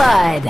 blood.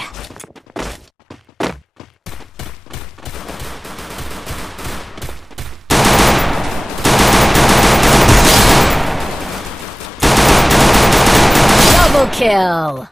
Double kill.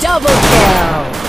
Double kill.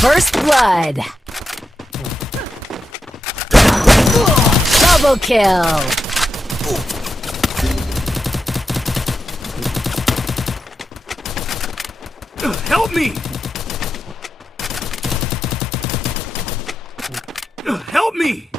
First blood. Double kill. Help me! Help me!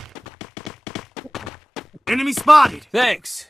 Enemy spotted! Thanks.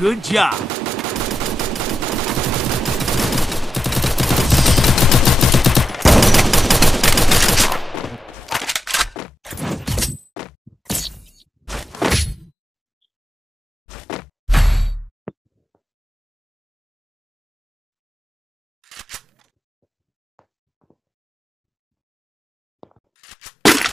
Good job.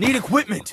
Need equipment.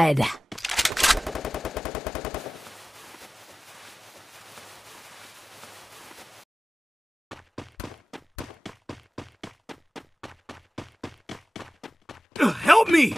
Blood. Uh, Help me!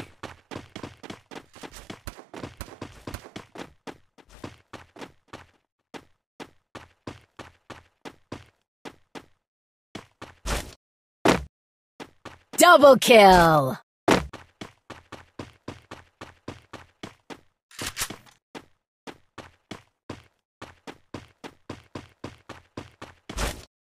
Double kill.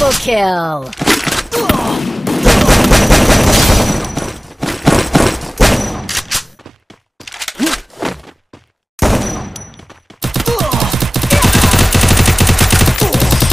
Double kill.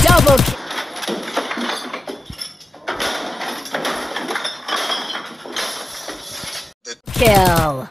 Double ki- kill.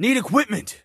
Need equipment.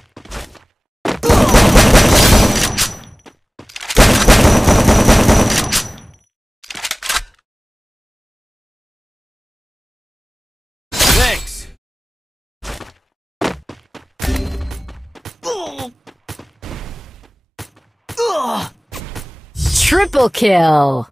Triple kill.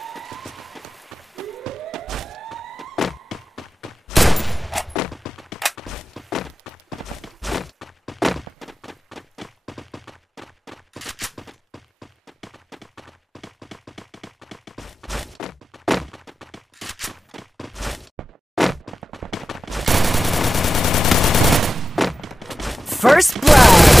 First blood.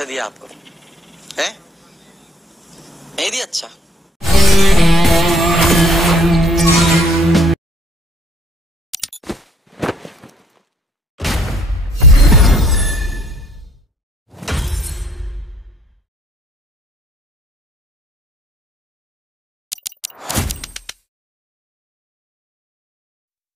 कैसे दिया आपको? है? नहीं दिया? अच्छा।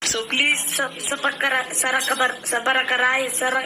सुखली सब सबर कर सरा कबर कराए, सरा।